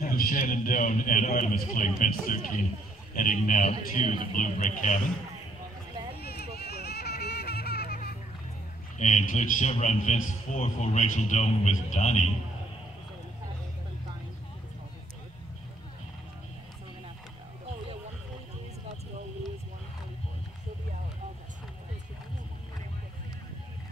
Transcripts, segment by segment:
Now Shannon Doan and Artemis playing fence 13, heading now to the Blue Brick Cabin. And Clutch Chevron fence 4 for Rachel Doan with Donnie.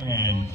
And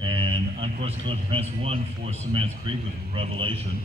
And on course Club Fence 1 for Samantha Creek with Revelation.